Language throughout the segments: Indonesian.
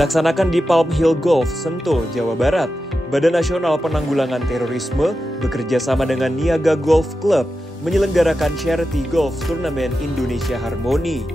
Dilaksanakan di Palm Hill Golf, Sentul, Jawa Barat, Badan Nasional Penanggulangan Terorisme bekerja sama dengan Niaga Golf Club menyelenggarakan Charity Golf Turnamen Indonesia Harmony.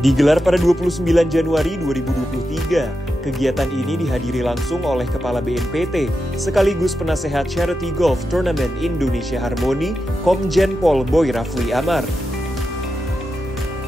Digelar pada 29 Januari 2023, kegiatan ini dihadiri langsung oleh Kepala BNPT sekaligus penasehat Charity Golf Turnamen Indonesia Harmony, Komjen Pol Boy Rafli Amar.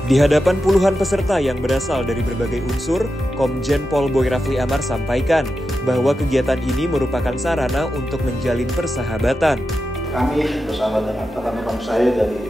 Di hadapan puluhan peserta yang berasal dari berbagai unsur, Komjen Pol Boy Rafli Amar sampaikan bahwa kegiatan ini merupakan sarana untuk menjalin persahabatan. Kami bersama dengan teman-teman saya dari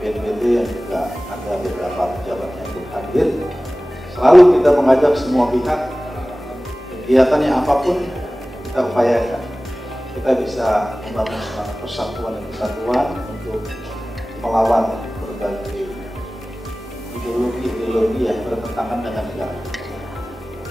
BNPT yang juga ada beberapa pejabat yang hadir, selalu kita mengajak semua pihak kegiatannya apa pun kita upayakan. Kita bisa membangun persatuan dan kesatuan untuk melawan berbagai ideologi-ideologi yang bertentangan dengan negara.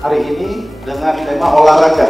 Hari ini dengan tema olahraga.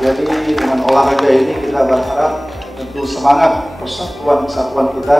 Jadi dengan olahraga ini kita berharap tentu semangat persatuan kesatuan kita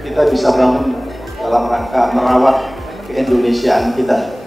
kita bisa bangun dalam rangka merawat keindonesiaan kita.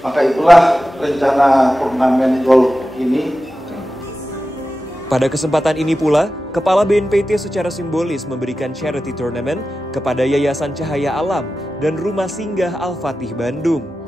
Maka itulah rencana turnamen golf ini pada kesempatan ini pula, Kepala BNPT secara simbolis memberikan charity tournament kepada Yayasan Cahaya Alam dan Rumah Singgah Al-Fatih Bandung.